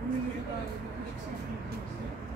국민의당 식사 중에 있어요?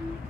Mm-hmm.